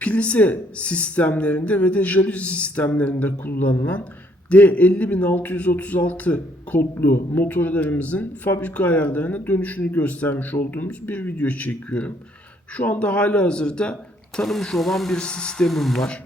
plize sistemlerinde ve de jaluzi sistemlerinde kullanılan D50636 kodlu motorlarımızın fabrika ayarlarına dönüşünü göstermiş olduğumuz bir video çekiyorum. Şu anda hala hazırda tanımış olan bir sistemim var.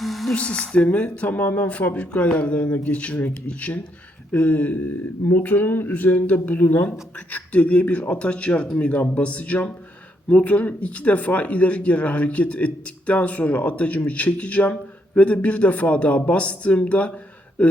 Bu sistemi tamamen fabrika ayarlarına geçirmek için e, motorun üzerinde bulunan küçük deliğe bir ataç yardımıyla basacağım. Motorum iki defa ileri geri hareket ettikten sonra atacımı çekeceğim ve de bir defa daha bastığımda e,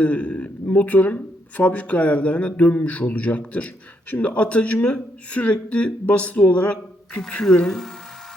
motorum fabrika ayarlarına dönmüş olacaktır. Şimdi atacımı sürekli basılı olarak tutuyorum.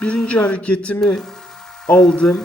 Birinci hareketimi aldım.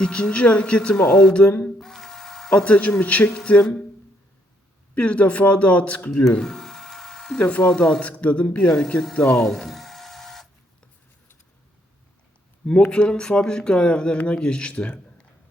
İkinci hareketimi aldım. Atacımı çektim. Bir defa daha tıklıyorum. Bir defa daha tıkladım. Bir hareket daha aldım. Motorum fabrika ayarlarına geçti.